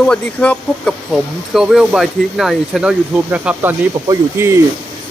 สวัสดีครับ พบกับผม Travel by t i k ใน Channel YouTube นะครับ ตอนนี้ผมก็อยู่ที่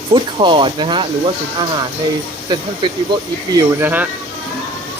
Food Court นะฮะ หรือว่าศูนย์อาหารใน Central Festival East View นะฮะ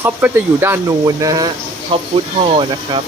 ท็อปก็จะอยู่ด้านนู้นนะฮะท็อปฟู้ดฮอลนะครับ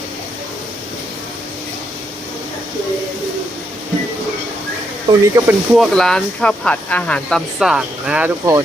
ตรงนี้ก็เป็นพวกร้านข้าวผัดอาหารตามสั่งนะฮะทุกคน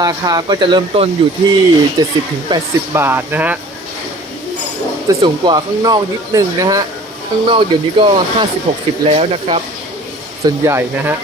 ราคาก็จะเริ่มต้นอยู่ที่ 70-80 บาทนะฮะ จะสูงกว่าข้างนอกนิดนึงนะฮะ ข้างนอกเดี๋ยวนี้ก็ 50-60 แล้วนะครับ ส่วนใหญ่นะฮะ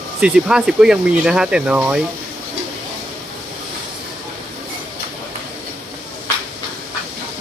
40-50 ก็ยังมีนะฮะ แต่น้อย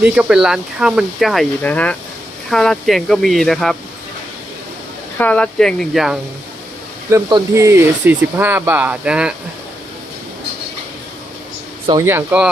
นี่ก็เป็นร้านข้าวมันไก่นะฮะ ข้าวราดแกงก็มีนะครับ ข้าวราดแกงหนึ่งอย่าง เริ่มต้นที่ 45 บาทนะฮะ สองอย่างก็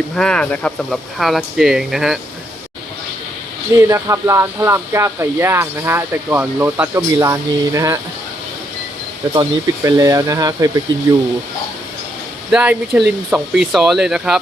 55 นะครับสำหรับข้าวราดแกงนะฮะนี่นะครับร้านพระรามเก้าไก่ย่างนะฮะแต่ก่อนโลตัสก็มีร้านนี้นะฮะแต่ตอนนี้ปิดไปแล้วนะฮะเคยไปกินอยู่ ได้มิชลิน 2 ปีซ้อนเลยนะครับ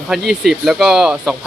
2020 แล้วก็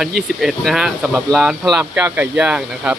2021 นะฮะสำหรับร้านพระรามเก้าไก่ย่างนะครับ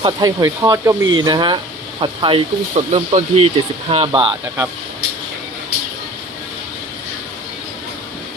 ผัดไทยหอยทอดก็มีนะฮะ ผัดไทยกุ้งสดเริ่มต้นที่ 75 บาทนะครับ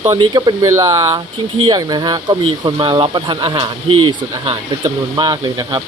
ตอนนี้ก็เป็นเวลาเที่ยงเที่ยงๆนะฮะ ก็มีคนมารับประทานอาหารที่ศูนย์อาหารเป็นจำนวนมากเลยนะครับ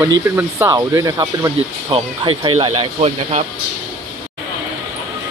วันนี้เป็นวันเสาร์ด้วยนะครับ เป็นวันหยุดของใครๆหลาย ๆ คนนะครับ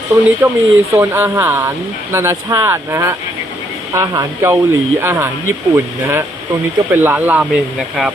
ตรงนี้ก็มีโซนอาหารนานาชาตินะฮะ อาหารเกาหลี อาหารญี่ปุ่นนะฮะ ตรงนี้ก็เป็นร้านราเมงนะครับ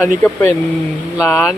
อันนี้ก็เป็นร้าน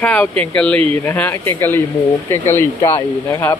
ข้าวแกงกะหรี่นะฮะ แกงกะหรี่หมู แกงกะหรี่ไก่นะครับ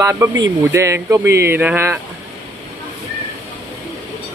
ร้านบะหมี่หมูแดงก็มีนะฮะ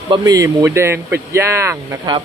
บะหมี่หมูแดงเป็ดย่างนะครับ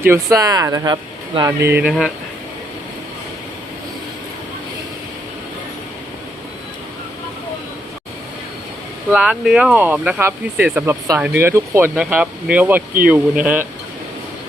เกียวซ่านะครับร้านนี้นะฮะร้านเนื้อหอมนะครับ พิเศษสำหรับสายเนื้อทุกคนนะครับ เนื้อวากิวนะฮะ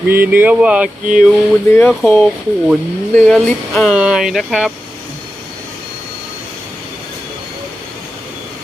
มีเนื้อวากิว เนื้อโคขุน เนื้อลิปอายนะครับ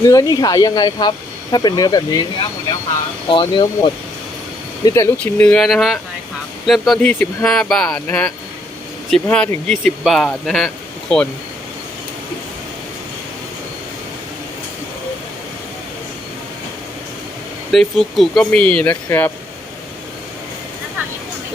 เนื้อนี่ขายยังไงครับ ถ้าเป็นเนื้อแบบนี้เนื้อหมดแล้วครับอ๋อเนื้อหมด มีแต่ลูกชิ้นเนื้อนะฮะ ใช่ครับ เริ่มต้นที่ 15 บาทนะฮะ 15ถึง20 บาทนะฮะ ทุกคน ไดฟูกุก็มีนะครับ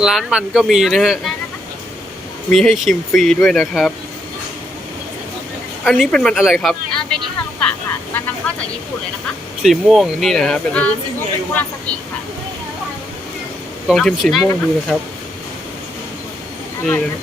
ร้านมันก็มีนะฮะมีให้ชิมฟรีด้วยนะครับ อันนี้เป็นมันอะไรครับ อ่าเป็นนิฮารุกะค่ะ มันนำเข้าจากญี่ปุ่นเลยนะคะสีม่วงนี่นะฮะเป็น อ่าสีม่วงเป็นคุราสกิค่ะ ลองชิมสีม่วงดูนะครับนี่นะ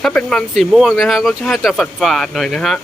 ถ้าเป็นมันสีม่วงนะฮะรสชาติจะฝาดๆหน่อยนะฮะ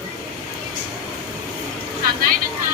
ทานได้นะคะ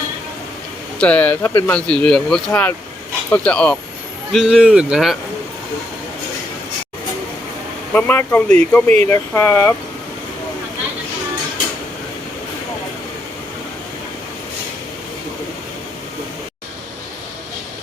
แต่ถ้าเป็นมันสีเหลืองรสชาติก็จะออกลื่นๆนะฮะมาม่าเกาหลีก็มีนะครับ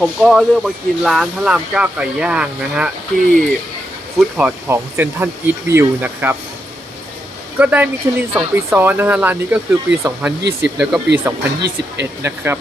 ผมก็เลือกมากินร้านพระรามเก้าไก่ย่างนะฮะ ที่ฟู้ดคอร์ทของเซนทันอีทวิวนะครับ ก็ได้มิชลิน 2 ปีซ้อนนะฮะ ร้านนี้ก็คือปี 2020 แล้วก็ปี 2021 นะครับ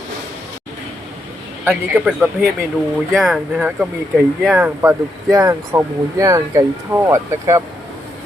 อันนี้ก็เป็นประเภทเมนูย่างนะฮะ ก็มีไก่ย่างปลาดุกย่าง คอหมูย่างไก่ทอดนะครับ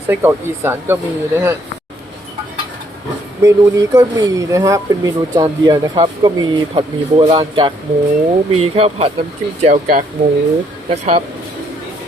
ไส้กรอกอีสานก็มีนะฮะ มนูนี้ก็มีนะฮะเป็นเมนูจานเดียวนะครับ ก็มีผัดหมี่โบราณกากหมู มีข้าวผัดน้ำจิ้มแจ่วกากหมูนะครับ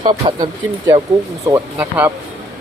ข้าวผัดน้ำจิ้มแจ่วกุ้งสดนะครับ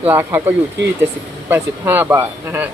ราคาก็อยู่ที่ 70-85 บาทนะฮะ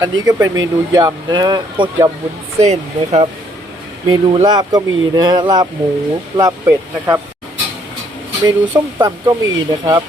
อันนี้ก็เป็นเมนูยำนะฮะพวกยำวุ้นเส้นนะครับ เมนูลาบก็มีนะฮะลาบหมูลาบเป็ดนะครับ เมนูส้มตำก็มีนะครับ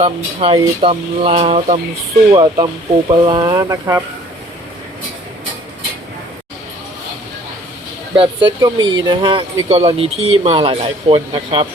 ตำไทยตำลาวตำซั่วตำปูปลานะครับ แบบเซตก็มีนะฮะ มีกรณีที่มาหลายๆคนนะครับ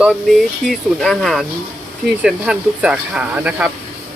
ตอนนี้ที่ศูนย์อาหารที่เซ็นทรัลทุกสาขานะครับ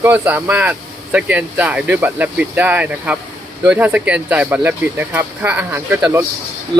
ก็สามารถสแกนจ่ายด้วยบัตรแลบบิดได้นะครับ โดยถ้าสแกนจ่ายบัตรแลบบิดนะครับ ค่าอาหารก็จะลด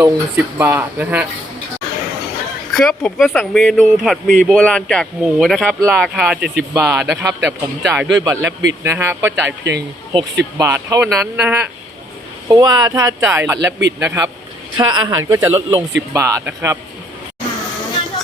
ลง 10 บาทนะฮะ ครับผมก็สั่งเมนูผัดหมี่โบราณกากหมูนะครับ ราคา 70 บาทนะครับ แต่ผมจ่ายด้วยบัตรแลบบิดนะฮะ ก็จ่ายเพียง 60 บาทเท่านั้นนะฮะ เพราะว่าถ้าจ่ายบัตรแลบบิดนะครับ ค่าอาหารก็จะลดลง 10 บาทนะครับ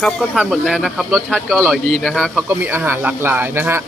ครับก็ทานหมดแล้วนะครับ รสชาติก็อร่อยดีนะฮะเขาก็มีอาหารหลากหลายนะฮะ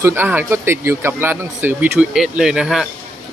ส่วนอาหารก็ติดอยู่กับร้านหนังสือ B2S เลยนะฮะ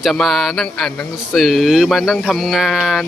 จะมานั่งอ่านหนังสือมานั่งทำงาน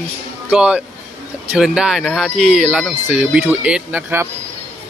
ก็ เชิญได้นะฮะที่ร้านหนังสือ B2S นะครับ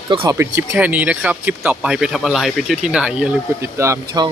ก็ขอเป็นคลิปแค่นี้นะครับ คลิปต่อไปไปทำอะไรไปเที่ยวที่ไหน อย่าลืมกดติดตามช่อง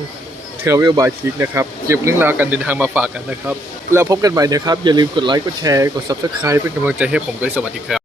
Travel by Chic นะครับ เก็บเรื่องราวการเดินทางมาฝากกันนะครับ แล้วพบกันใหม่นะครับ อย่าลืมกดไลค์กดแชร์กด Subscribe เป็นกำลังใจให้ผมด้วยสวัสดีครับ